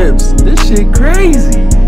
trips. This shit crazy.